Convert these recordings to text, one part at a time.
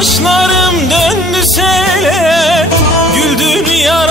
Kaşlarım döndü sele Güldür yar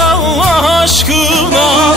aşkına.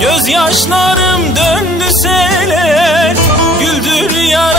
Gözyaşlarım döndü sele Güldür yar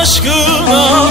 aşkına.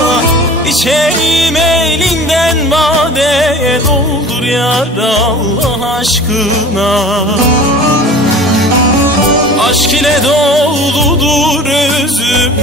İçerim elinden bade Doldur yar Allah aşkına. Aşk ile doludur özüm.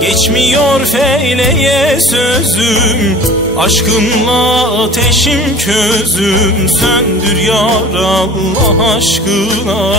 Geçmiyor feleğe sözüm. Aşkınla ateşim közüm. Söndür yar Allah aşkına.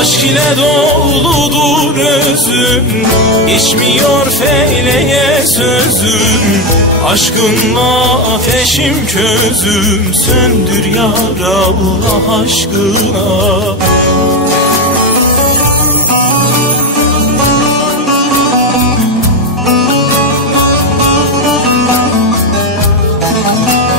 Aşk ile doludur özüm. Geçmiyor feleğe sözüm Aşkınla ateşim közüm Söndür yar Allah aşkına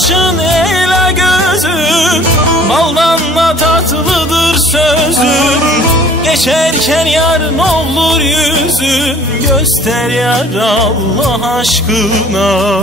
kaşın ela gözün Baldan da tatlıdır sözün Geçerken yar ne olur yüzün Göster yar Allah aşkına.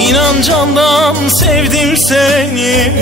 İnan candan sevdim seni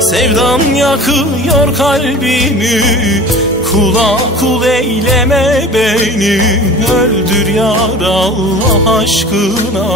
Sevdan yakıyor kalbimi Kula kul eyleme beni Öldür yar Allah aşkına.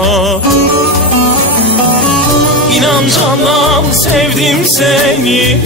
İnan candan sevdim seni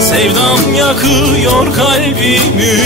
Sevdam yakıyor kalbimi.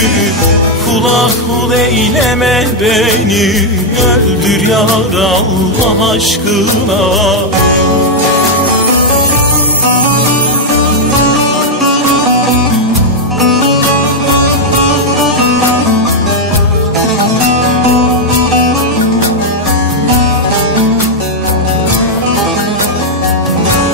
Kula kul eyleme beni Öldür yar Allah aşkına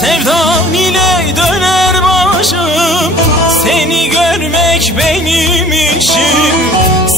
Sevdan ile döner başım Seni görmek benim işim.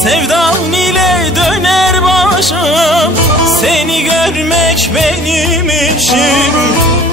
Sevdan ile döner başım Seni görmek benim işim.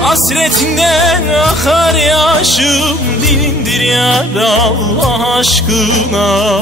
Hasretinden akar yaşım Dilindir yar Allah aşkına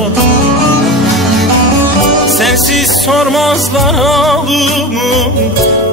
Sensiz sormazlar halımı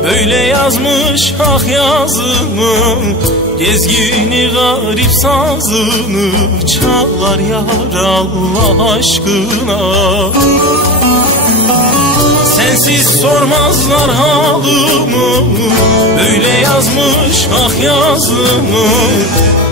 Böyle yazmış ah yazımı. Gezgini garip sazını Çalar yar Allah aşkına Sensiz sormazlar halımı Böyle yazmış ah yazımı.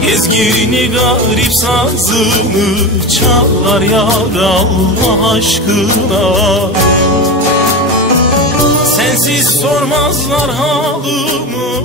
Gezgini garip sazını Çalar yar Allah aşkına. Sensiz sormazlar halımı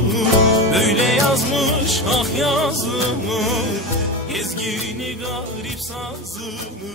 Böyle yazmış ah yazımı. Gezgini garip sazını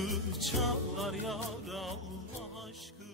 Çalar yar Allah aşkına